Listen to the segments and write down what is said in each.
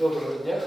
Доброго дня.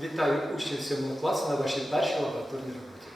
Вітаю учнів 7 класу на вашій першій лабораторній роботі.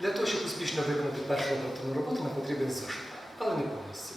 Для того, щоб успішно виконати першу лабораторну роботу, нам потрібен зошит, але не повністю.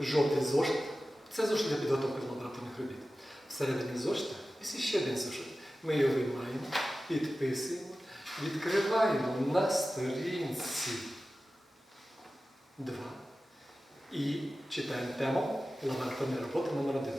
Жовтий зошит це зошит для підготовки лабораторних робіт. Всередині зошита є ще один зошит. Ми його виймаємо, підписуємо, відкриваємо на сторінці 2 і читаємо тему лабораторної роботи номер 1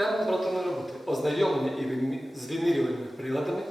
Тема лабораторної роботи ознайомлення і з вимірювальними приладами,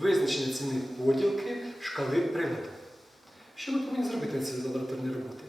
визначення ціни поділки, шкали приладів. Що ми повинні зробити на цій лабораторній роботі?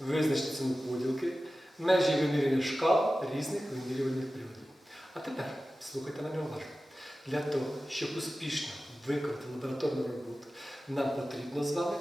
Визначити ціну поділки, межі вимірювання шкал різних вимірювальних приладів. А тепер слухайте мене уважно. Для того, щоб успішно виконати лабораторну роботу, нам потрібно з вами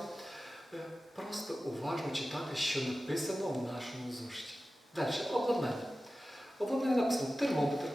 е, просто уважно читати, що написано в нашому зошиті. Далі, обладнання. Обладнання написано термометр.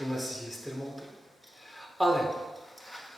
У нас є термометр. Але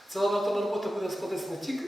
ця лабораторна робота буде складатися не тільки,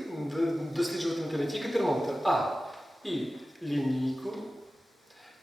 досліджуватимете не тільки термометр, а і лінійку,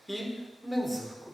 і мензурку.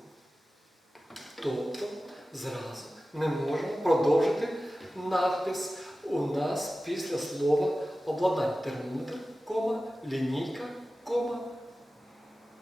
Тобто зразу ми можемо продовжити надпис у нас після слова обладнання. Термометр, кома, лінійка, кома,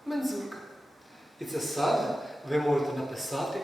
мензурка. І це саме ви можете написати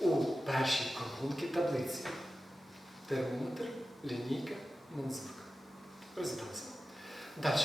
у першій колонці таблиці. Термометр, лінійка, мензурка. Розібралися. Далі.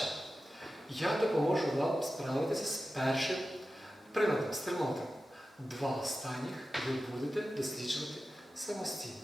Я допоможу вам справитися з першим приладом, з термометром. Два останніх ви будете досліджувати самостійно.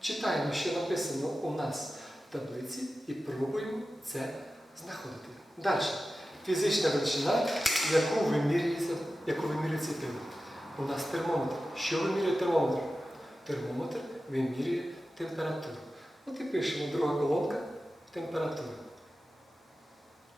Читаємо, що написано у нас в таблиці, і пробуємо це знаходити. Далі. Фізична величина, яку вимірюється, яку вимірює цей прилад. У нас термометр. Що вимірює термометр? Термометр вимірює температуру. От і пишемо друга колонка температура.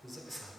Записали.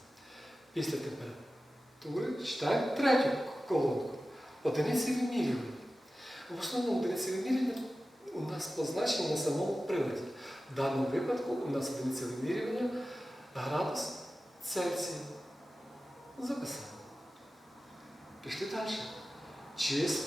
Після температури читаємо третю колонку. Одиниці вимірювання. В основному одиниці вимірювання у нас позначені на самому приладі. В даному випадку у нас одиниця вимірювання градус Цельсія. Записали. Пішли далі. Числа,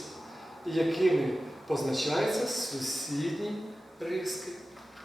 якими позначаються сусідні риски.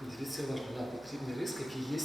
Дивіться уважно, нам потрібні риски, які є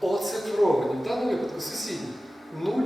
оцифровані. В даному випадку сусідні 0,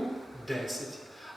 10,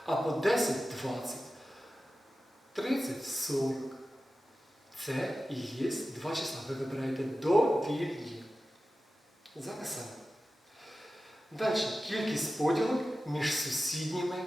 або 10, 20, 30, 40. Це і є два числа. Ви вибираєте довільні. Записали. Далі кількість поділок між сусідніми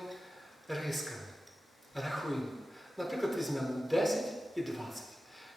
рисками. Рахуємо. Наприклад, візьмемо 10 і 20.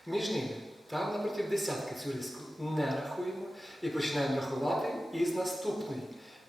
Між ними там напроти десятки цю риску не рахуємо і починаємо рахувати із наступної.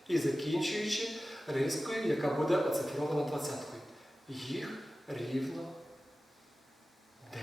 І закінчуючи рискою, яка буде оцифрована двадцяткою. Їх рівно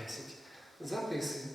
10. Записуємо.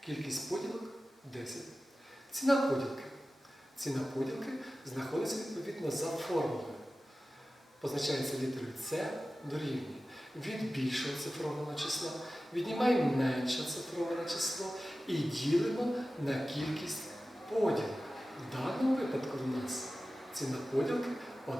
Кількість поділок 10. Ціна поділки. Ціна поділки знаходиться відповідно за формулою. Позначається літерою С дорівнює. Від більшого цифрованого числа віднімаємо менше цифроване число і ділимо на кількість поділок. В даному випадку у нас ціна поділки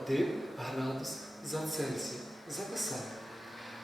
1 градус за Цельсія. Записали.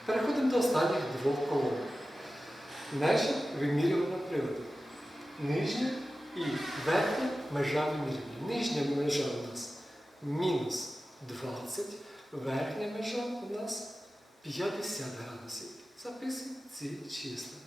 Переходимо до останніх двох колон. Межі вимірюваного приладу. Нижня і верхня межа вимірювання. Нижня межа у нас мінус 20, верхня межа у нас 50 градусів. Записуємо ці числа.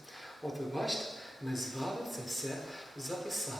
От ви бачите, ми з вами це все записали.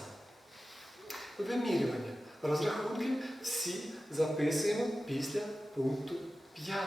Вимірювання. Розрахунки всі записуємо після пункту 5.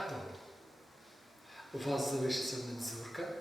У вас залишиться мензурка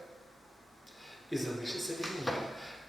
і залишиться лінійка.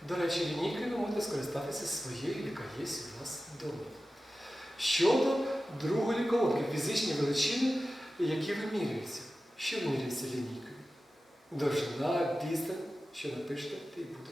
До речі, лінійкою ви можете скористатися своєю, яка є у вас вдома. Щодо другої колонки, фізичні величини, які вимірюються. Що вимірюється лінійкою? Довжина, відстань, що напишете, те й буде.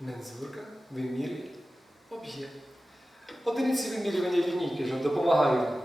Мензурка вимірює об'єм. Одиниці вимірювання лінійки вже допомагають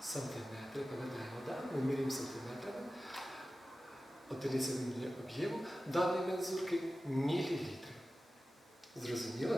сантиметри, пам'ятаємо, да? вимірюємо сантиметрами. Одиниця вимірювання об'єму даної мензурки мілілітри. Зрозуміло?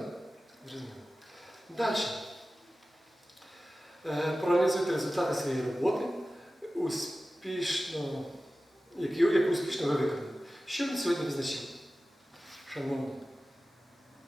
Зрозуміло. Далі. Е, Проаналізуйте результати своєї роботи, успішно, які, яку успішно ви виконали. Що ви сьогодні визначили? Шановні,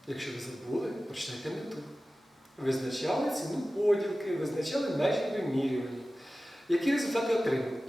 якщо ви забули, почнете мету. Визначали ціну поділки, визначали межі вимірювання. Які результати отримали?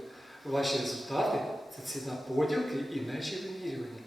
Ваші результати це ціна поділки і межі вимірювання.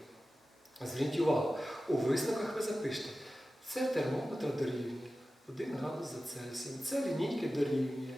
Зверніть увагу, у висновках ви запишете, це термометр дорівнює 1 градус за Цельсієм, це лінійки дорівнює.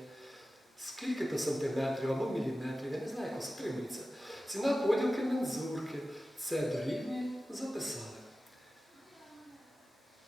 Скільки то сантиметрів або міліметрів, я не знаю, як отримується. Ціна поділки мензурки. Це дорівнює, записали.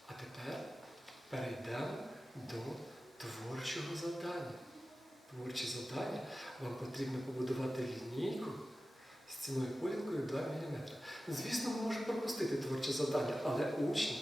А тепер перейдемо до творчого завдання. Творче завдання вам потрібно побудувати лінійку з ціною поділкою 2 мм. Звісно, ми можемо пропустити творче завдання, але учень,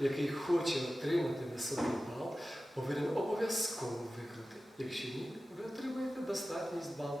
який хоче отримати високий бал, повинен обов'язково виконати. Якщо ні, ви отримаєте достатність бал,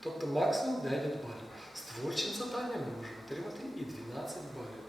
тобто максимум 9 балів. З творчим завданням ми можемо отримати і 12 балів.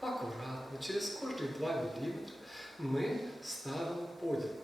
Акуратно, через кожні 2 мм ми ставимо поділку.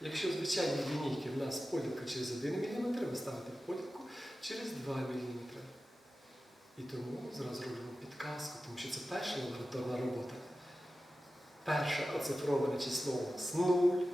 Якщо в звичайній лінійки в нас поділка через 1 мм, ви ставите поділку через 2 мм. І тому зразу робимо підказку, тому що це перша лабораторна робота. Перше оцифроване число у нас 0.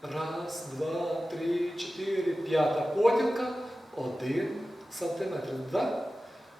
Раз, два, три, чотири, п'ята поділка 1 сантиметр. Да?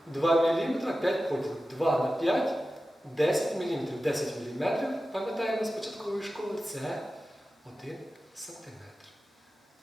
2 мм, 5 поділок. 2 на 5 10 мм. 10 мм, пам'ятаємо з початкової школи, це 1 сантиметр.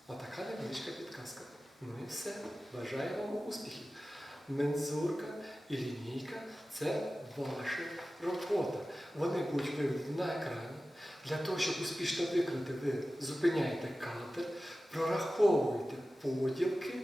Отака невеличка підказка. Ну і все. Бажаю вам успіхів. Мензурка і лінійка це ваша робота. Вони будуть виведені на екрані. Для того, щоб успішно викрити, ви зупиняєте кадр, прораховуєте поділки.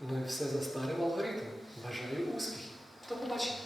Ну і все за старим алгоритмом. Бажаю успіхів. До побачення.